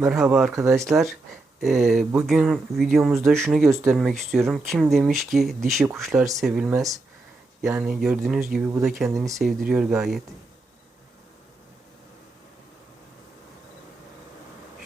Merhaba arkadaşlar. Ee, bugün videomuzda şunu göstermek istiyorum. Kim demiş ki dişi kuşlar sevilmez? Yani gördüğünüz gibi bu da kendini sevdiriyor gayet.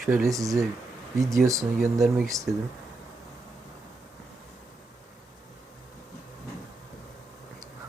Şöyle size videosunu göndermek istedim.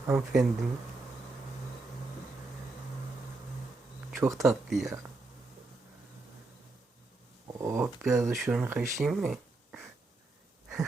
Hanımefendim. Çok tatlı ya. Oh biraz da şuranı kaşıyım mı?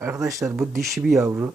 Arkadaşlar bu dişi bir yavru.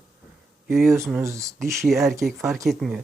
Görüyorsunuz dişi erkek fark etmiyor.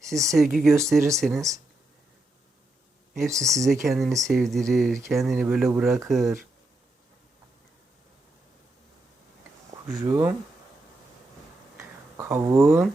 Siz sevgi gösterirseniz hepsi size kendini sevdirir, kendini böyle bırakır. Kuşum. Kavun.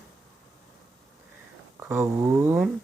Kavun.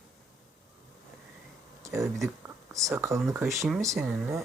Gel bir de sakalını kaşıyım mı senin ne?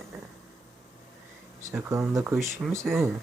Sakalını da kaşıyım mı senin?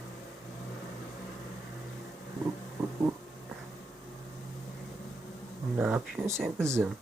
Ne yapıyorsun sen kızım?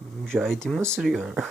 Mücahit'i mi ısırıyorsun?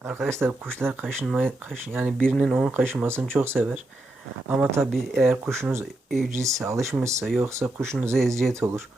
Arkadaşlar kuşlar kaşınmayı kaşın yani birinin onun kaşımasını çok sever. Ama tabi eğer kuşunuz evciyse, alışmışsa yoksa kuşunuza eziyet olur.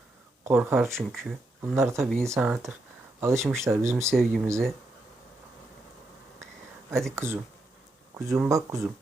Korkar çünkü. Bunlar tabi insan artık alışmışlar bizim sevgimize. Hadi kuzum. Kuzum bak kuzum.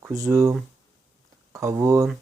Kuzum. Kavun.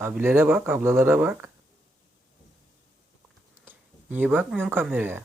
Abilere bak, ablalara bak. Niye bakmıyorsun kameraya?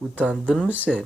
Utandın mı sen?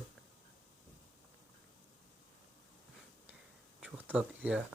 Çok tatlı ya.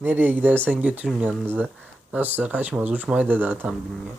Nereye gidersen götürün yanınıza. Nasılsa kaçmaz. Uçmayı da daha tam bilmiyor.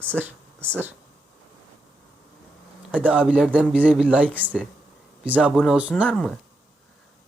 Isır. ısır. Hadi abilerden bize bir like iste. Bize abone olsunlar mı?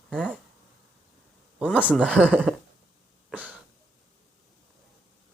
He? Olmasınlar.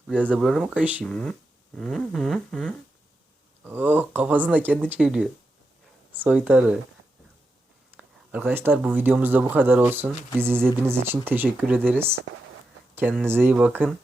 Biraz da buranı mı kaşıyım? Hı? Hı hı hı. Oh kafasını da kendi çeviriyor. Soytarı. Arkadaşlar bu videomuzda bu kadar olsun. Biz izlediğiniz için teşekkür ederiz. Kendinize iyi bakın.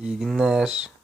İyi günler.